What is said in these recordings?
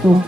Христу!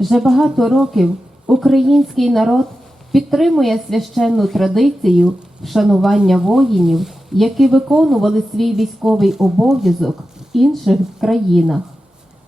Вже багато років український народ підтримує священну традицію вшанування воїнів, які виконували свій військовий обов'язок в інших країнах.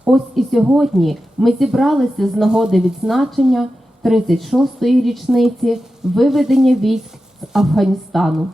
Ось і сьогодні ми зібралися з нагоди відзначення 36-ї річниці виведення військ з Афганістану.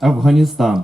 Афганістан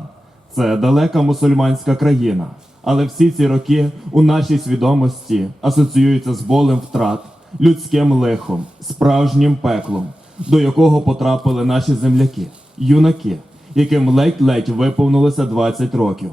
це далека мусульманська країна, але всі ці роки у нашій свідомості асоціюються з болем втрат, людським лихом, справжнім пеклом, до якого потрапили наші земляки, юнаки, яким ледь-ледь виповнилося 20 років.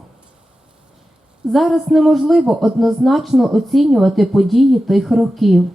Зараз неможливо однозначно оцінювати події тих років,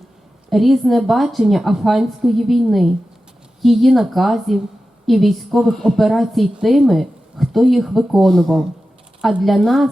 різне бачення афганської війни, її наказів і військових операцій тими, хто їх виконував. А для нас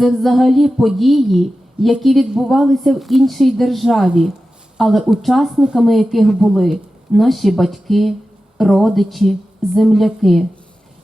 це взагалі події, які відбувалися в іншій державі, але учасниками яких були наші батьки, родичі, земляки.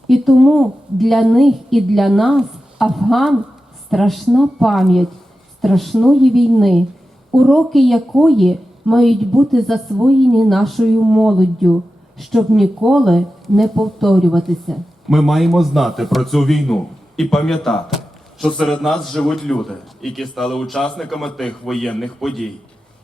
І тому для них і для нас Афган страшна пам'ять страшної війни, уроки якої мають бути засвоєні нашою молоддю, щоб ніколи не повторюватися. Ми маємо знати про цю війну і пам'ятати, що серед нас живуть люди, які стали учасниками тих воєнних подій.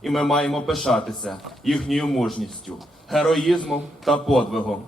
І ми маємо пишатися їхньою мужністю, героїзмом та подвигом.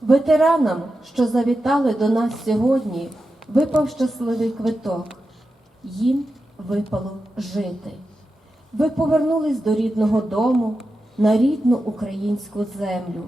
Ветеранам, що завітали до нас сьогодні, випав щасливий квиток. Їм випало жити. Ви повернулись до рідного дому, на рідну українську землю.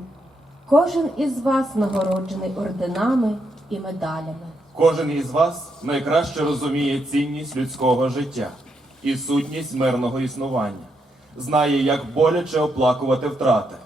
Кожен із вас нагороджений орденами і медалями. Кожен із вас найкраще розуміє цінність людського життя і сутність мирного існування, знає, як боляче оплакувати втрати.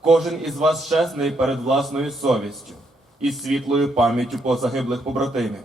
Кожен із вас чесний перед власною совістю і світлою пам'яттю позагиблих побратимів.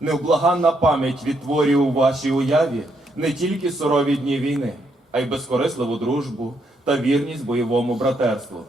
Невблаганна пам'ять відтворює у вашій уяві не тільки сурові дні війни, а й безкорисливу дружбу та вірність бойовому братерству.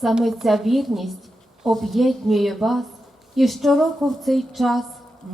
Саме ця вірність об'єднує вас, і щороку в цей час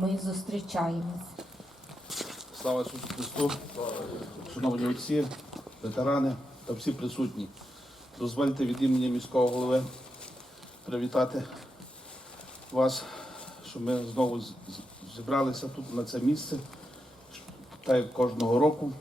ми зустрічаємось. Слава Ісусу Христу! Шановні отці, ветерани та всі присутні. Дозвольте від імені міського голови привітати вас, що ми знову зібралися тут на це місце, так як кожного року.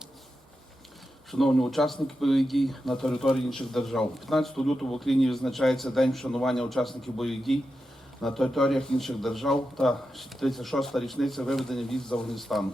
Шановні учасники бойових дій на території інших держав. 15 лютого в Україні відзначається День вшанування учасників бойових дій на територіях інших держав та 36-та річниця виведення військ з Афганістану.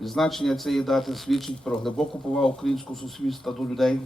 Відзначення цієї дати свідчить про глибоку повагу українського суспільства до людей,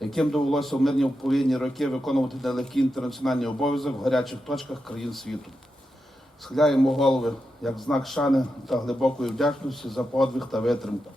яким довелося в мирні повинні роки виконувати нелегкий інтернаціональний обов'язок в гарячих точках країн світу. Схиляємо голови як знак шани та глибокої вдячності за подвиг та витримку.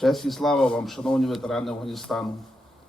Честь і слава вам, шановні ветерани Афганістану,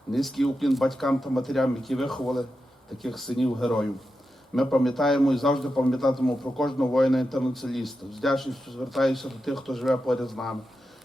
низький уклін батькам та матерям, які виховали таких синів героїв. Ми пам'ятаємо і завжди пам'ятатимемо про кожного воїна-інтернаціоналіста. З вдячністю звертаюся до тих, хто живе поряд з нами.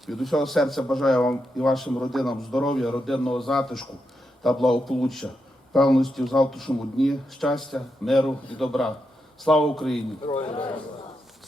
Від усього серця бажаю вам і вашим родинам здоров'я, родинного затишку та благополуччя, певності в завтрашньому дні, щастя, миру і добра. Слава Україні!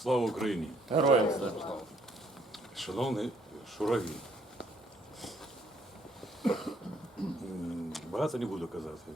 Слава Україні! Героям слава! Шановні шураві, багато не буду казати.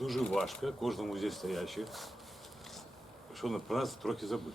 Дуже важко кожному здесь стоячи, що про нас трохи забули.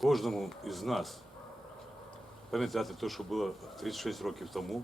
Кожному із нас пам'ятати те, що було 36 років тому,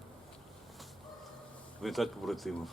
пам'ятати побратимів.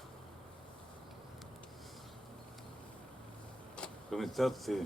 пам'ятати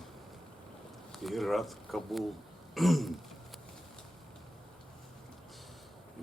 Герат, Кабул.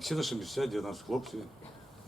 І всі наші місця, де нас хлопці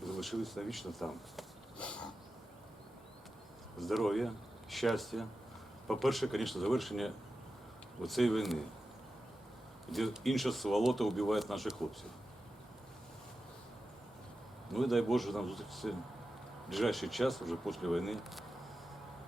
залишилися навічно там. Здоров'я, щастя. По-перше, звісно, завершення оцеї війни, де інша сволота вбиває наших хлопців. Ну і дай Боже нам зустрітися в ближайший час, уже після війни,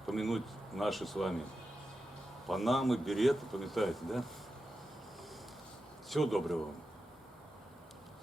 помянуть наши с вами панамы, береты, памятаете, да? Всего доброго вам.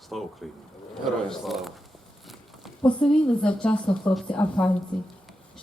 Слава Україні! Героям слава! Посивіли завчасно хлопці афганці,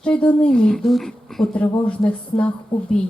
що й донині йдуть у тривожних снах у бій,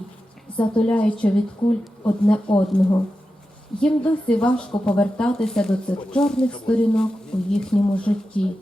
затуляючи від куль одне одного. Їм досі важко повертатися до цих чорних сторінок у їхньому житті,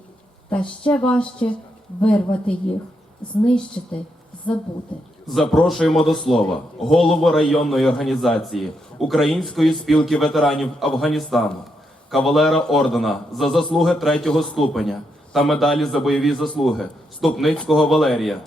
та ще важче вирвати їх, знищити, забути. Запрошуємо до слова голову районної організації Української спілки ветеранів Афганістану, кавалера ордена за заслуги третього ступеня та медалі за бойові заслуги Ступницького Валерія.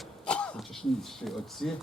Почесніші отці,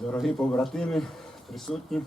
дорогі побратими, присутні.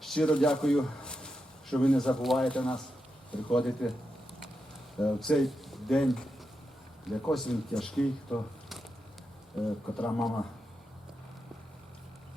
Щиро дякую, що ви не забуваєте нас, приходите в цей день. Для когось він тяжкий, хто, е, котра мама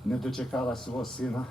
не дочекала свого сина.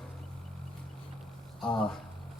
А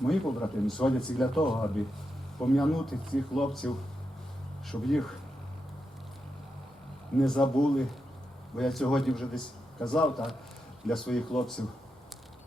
мої побратими сходяться для того, аби пом'янути цих хлопців, щоб їх не забули, бо я сьогодні вже десь казав так, для своїх хлопців,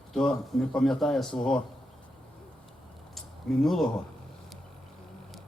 хто не пам'ятає свого минулого,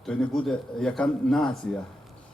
той не буде, яка нація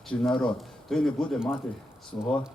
чи народ, той не буде мати свого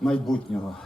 майбутнього.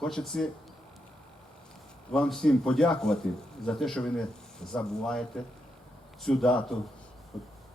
Хочеться вам всім подякувати за те, що ви не забуваєте цю дату.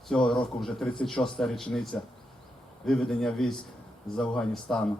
Цього року вже 36-та річниця виведення військ з Афганістану.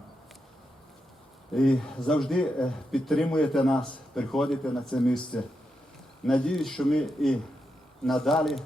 І завжди е, підтримуєте нас, приходите на це місце. Надіюсь, що ми і надалі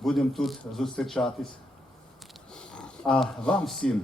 будемо тут зустрічатись. А вам всім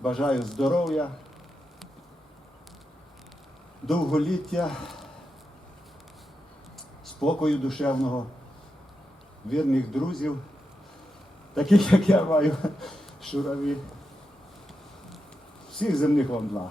бажаю здоров'я, довголіття, спокою душевного, вірних друзів таких як я маю, шураві. Всіх земних вам благ.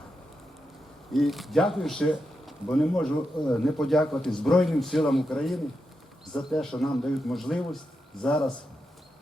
І дякую ще, бо не можу е, не подякувати Збройним силам України за те, що нам дають можливість зараз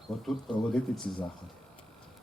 отут проводити ці заходи.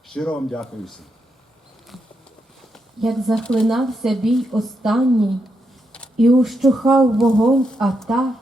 Щиро вам дякую всім. Як захлинався бій останній, і ущухав вогонь атак,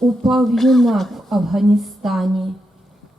упав юнак в Афганістані,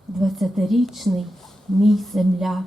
двадцятирічний мій земляк.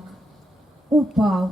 Упав,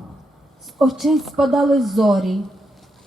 з очей спадали зорі,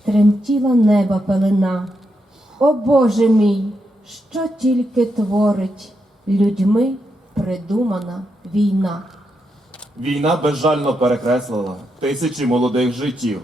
тремтіла неба пелена. О Боже мій, що тільки творить людьми придумана війна. Війна безжально перекреслила тисячі молодих життів,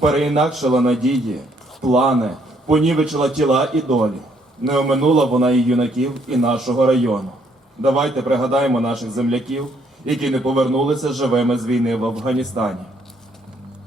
переінакшила надії, плани, понівечила тіла і долі. Не оминула вона і юнаків, і нашого району. Давайте пригадаємо наших земляків, які не повернулися живими з війни в Афганістані.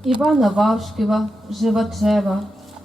Івана Вавшківа, Живачева,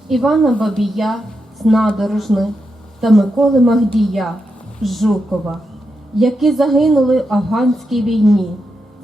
Івана Бабія з Надорожни та Миколи Магдія Жукова, які загинули в афганській війні,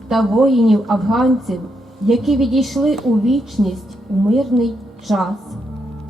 та воїнів афганців, які відійшли у вічність у мирний час.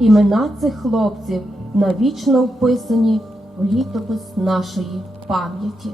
Імена цих хлопців навічно вписані в літопис нашої пам'яті.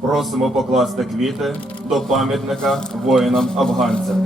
Просимо покласти квіти до пам'ятника воїнам-афганцям.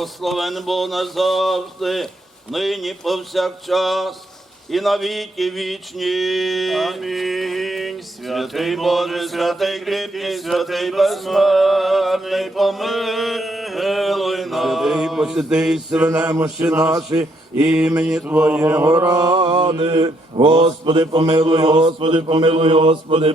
Благословен Бог назавжди, нині повсякчас і на віки вічні. Амінь. Святий Боже, святий кріпкий, святий безсмертний, помилуй нас. Святий посвятий свинемощі наші, імені Твоєго ради. Господи, помилуй, Господи, помилуй, Господи,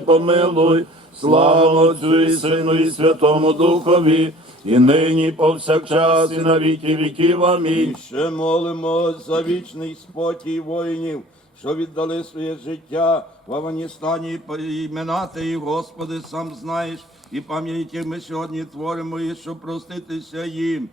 помилуй. Слава Отцю і Сину, і Святому Духові, і нині, і повсякчас, і на віки віків. Амінь. Ще молимось за вічний спокій воїнів, що віддали своє життя в Афганістані, і імена їх, Господи, сам знаєш, і пам'ять яких ми сьогодні творимо, і щоб проститися їм.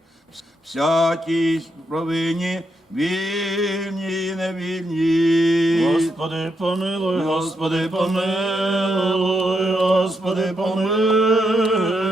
Всякій провині, вільні і невільні. Господи, помилуй, Господи, помилуй, Господи, помилуй,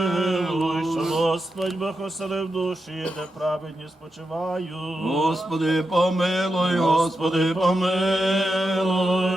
Господь Бог оселив душі, де праведні спочивають. Господи, помилуй, Господи, помилуй,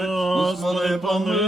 Господи, помилуй,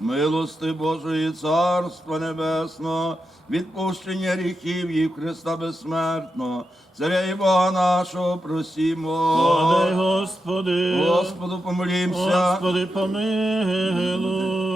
милости Божої, Царство Небесного, відпущення гріхів їх Христа безсмертного, Царя і Бога нашого просімо. Подай, Господи, Господу помолімся. Господи, помилуй,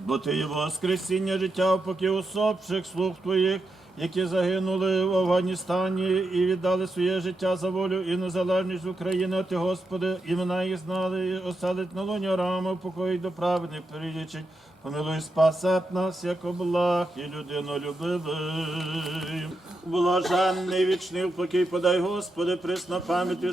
бо Ти є воскресіння життя в поки усопших слуг Твоїх, які загинули в Афганістані і віддали своє життя за волю і незалежність України. А Ти, Господи, імена їх знали, і оселить на лоні рами, покої до праведних перелічить. Помилуй, спасет нас, як облах, і людину любивий. Блаженний вічний упокій подай, Господи, присна пам'яті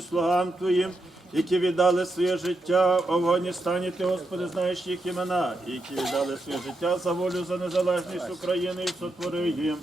слугам Твоїм, які віддали своє життя в Афганістані. Ти, Господи, знаєш їх імена, і які віддали своє життя за волю, за незалежність України і сотворив їм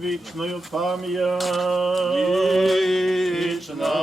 вічною пам'ять. Вічна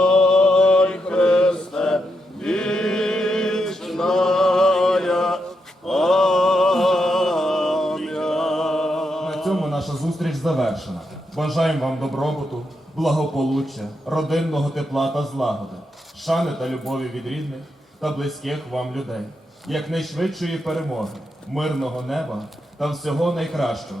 завершена. Бажаємо вам добробуту, благополуччя, родинного тепла та злагоди, шани та любові від рідних та близьких вам людей, якнайшвидшої перемоги, мирного неба та всього найкращого